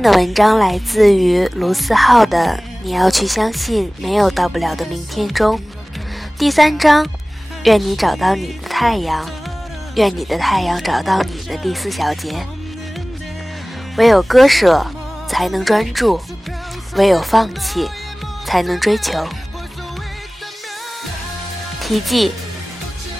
天的文章来自于卢思浩的《你要去相信没有到不了的明天》中第三章。愿你找到你的太阳，愿你的太阳找到你的第四小节。唯有割舍，才能专注；唯有放弃，才能追求。题记：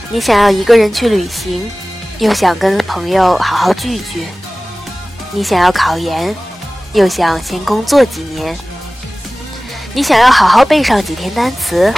你想要一个人去旅行，又想跟朋友好好聚聚；你想要考研，又想先工作几年；你想要好好背上几天单词。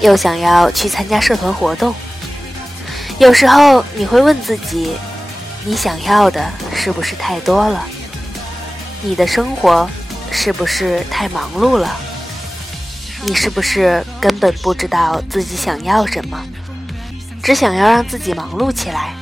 又想要去参加社团活动，有时候你会问自己：你想要的是不是太多了？你的生活是不是太忙碌了？你是不是根本不知道自己想要什么，只想要让自己忙碌起来，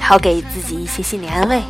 好给自己一些心理安慰，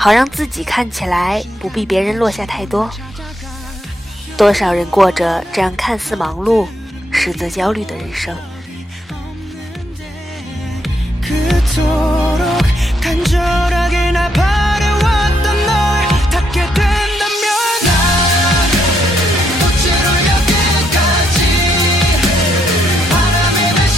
好让自己看起来不比别人落下太多？多少人过着这样看似忙碌？实则焦虑的人生。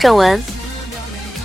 正文：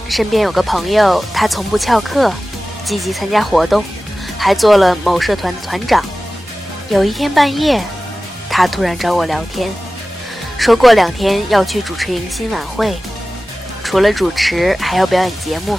身边有个朋友，他从不翘课，积极参加活动，还做了某社团的团长。有一天半夜，他突然找我聊天，说过两天要去主持迎新晚会，除了主持还要表演节目，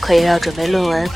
可又要准备论文。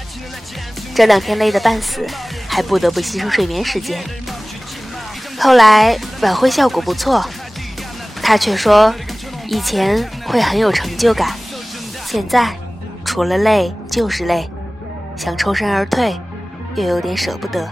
这两天累得半死，还不得不牺牲睡眠时间。后来晚会效果不错，他却说以前会很有成就感，现在除了累就是累，想抽身而退，又有点舍不得。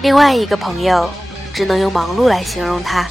另外一个朋友，只能用忙碌来形容他。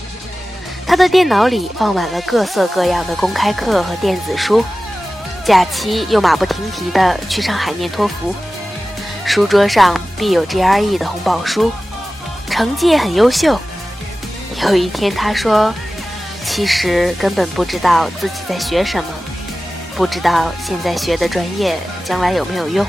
他的电脑里放满了各色各样的公开课和电子书，假期又马不停蹄地去上海念托福，书桌上必有 GRE 的红宝书，成绩也很优秀。有一天他说：“其实根本不知道自己在学什么，不知道现在学的专业将来有没有用，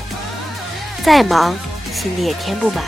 再忙心里也填不满。”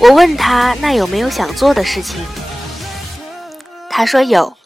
我问他那有没有想做的事情？他说有，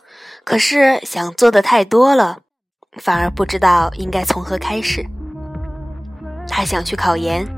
可是想做的太多了，反而不知道应该从何开始。他想去考研，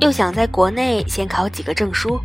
又想在国内先考几个证书；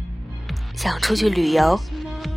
想出去旅游，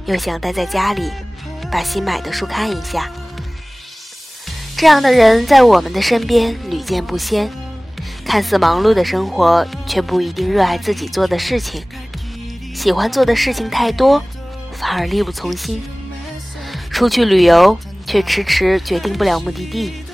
又想待在家里把新买的书看一下。这样的人在我们的身边屡见不鲜，看似忙碌的生活，却不一定热爱自己做的事情。喜欢做的事情太多，反而力不从心。出去旅游却迟迟决定不了目的地。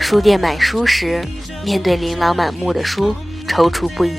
书店买书时，面对琳琅满目的书，踌躇不已。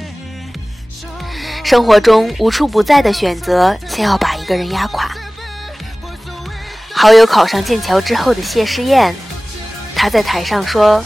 生活中无处不在的选择，先要把一个人压垮。好友考上剑桥之后的谢师宴，他在台上说：“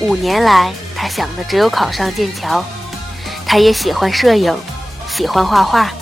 五年来，他想的只有考上剑桥。他也喜欢摄影，喜欢画画。”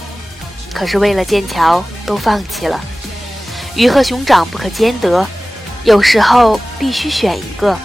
可是为了剑桥，都放弃了。鱼和熊掌不可兼得，有时候必须选一个。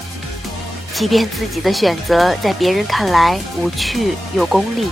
即便自己的选择在别人看来无趣又功利，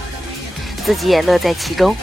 自己也乐在其中。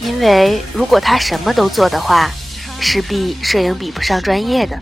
因为如果他什么都做的话，势必摄影比不上专业的，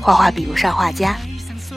画画比不上画家，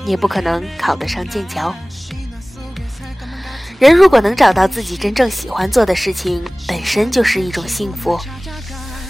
也不可能考得上剑桥。人如果能找到自己真正喜欢做的事情，本身就是一种幸福。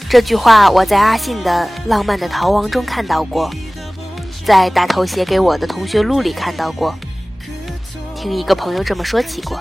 这句话我在阿信的《浪漫的逃亡》中看到过，在大头写给我的同学录里看到过，听一个朋友这么说起过。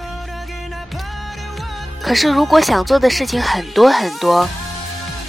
可是，如果想做的事情很多很多，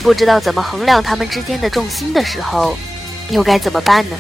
不知道怎么衡量他们之间的重心的时候，又该怎么办呢？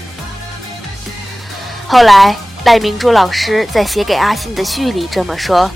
后来。赖明珠老师在写给阿信的序里这么说：“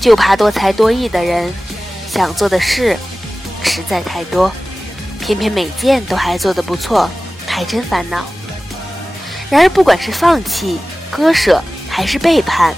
就怕多才多艺的人，想做的事实在太多，偏偏每件都还做得不错，还真烦恼。然而，不管是放弃、割舍还是背叛，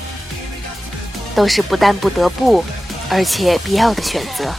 都是不但不得不，而且必要的选择。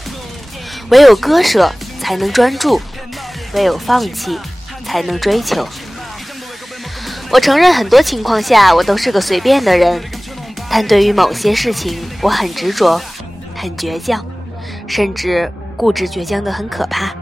唯有割舍，才能专注；唯有放弃，才能追求。”我承认，很多情况下我都是个随便的人，但对于某些事情，我很执着，很倔强，甚至固执倔强的很可怕。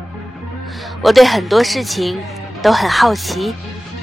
我对很多事情都很好奇，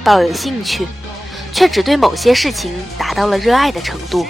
抱有兴趣，却只对某些事情达到了热爱的程度。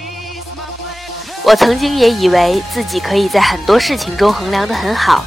我曾经也以为自己可以在很多事情中衡量得很好，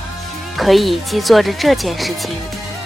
可以既做着这件事情，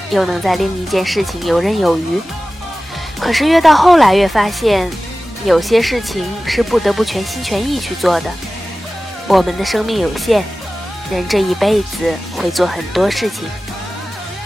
又能在另一件事情游刃有余。可是越到后来，越发现有些事情是不得不全心全意去做的。我们的生命有限，人这一辈子会做很多事情，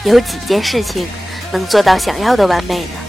有几件事情能做到想要的完美呢？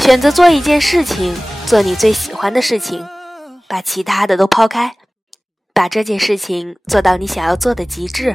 选择做一件事情，做你最喜欢的事情，把其他的都抛开，把这件事情做到你想要做的极致，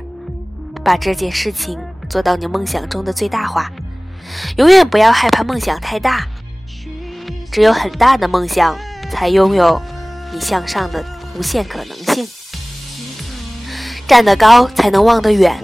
把这件事情做到你梦想中的最大化。永远不要害怕梦想太大，只有很大的梦想，才拥有你向上的无限可能性。站得高才能望得远，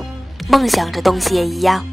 梦想这东西也一样。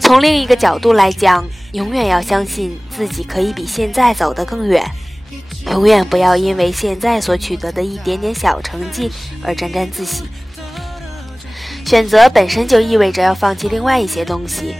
从另一个角度来讲，永远要相信自己可以比现在走得更远。永远不要因为现在所取得的一点点小成绩而沾沾自喜。选择本身就意味着要放弃另外一些东西。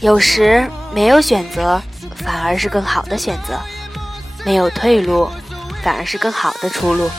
有时没有选择，反而是更好的选择；没有退路，反而是更好的出路。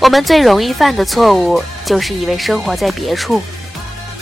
我们最容易犯的错误，就是以为生活在别处，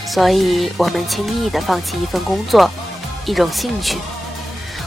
所以我们轻易的放弃一份工作，一种兴趣。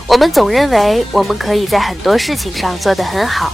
我们总认为我们可以在很多事情上做得很好，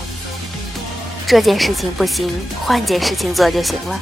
这件事情不行，换件事情做就行了。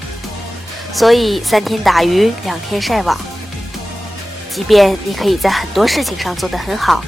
所以三天打鱼两天晒网。即便你可以在很多事情上做得很好，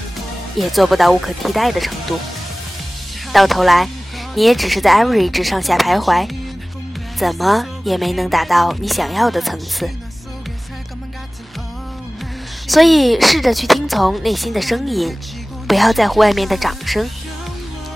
也做不到无可替代的程度。到头来，你也只是在 average 上下徘徊，怎么也没能达到你想要的层次。所以，试着去听从内心的声音，不要在乎外面的掌声，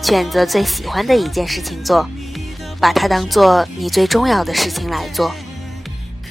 选择最喜欢的一件事情做，把它当做你最重要的事情来做，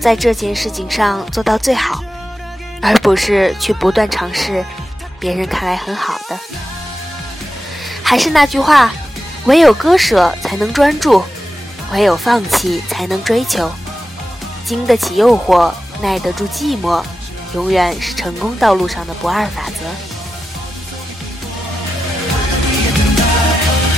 在这件事情上做到最好。而不是去不断尝试别人看来很好的。还是那句话，唯有割舍才能专注，唯有放弃才能追求。经得起诱惑，耐得住寂寞，永远是成功道路上的不二法则。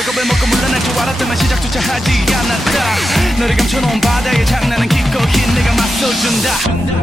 왜 겁을 먹고 물러날 줄 알았 다만 시작조차 하지 않았다. 너를 감춰놓은 바다의 장난은 기꺼이 내가 맞서준다.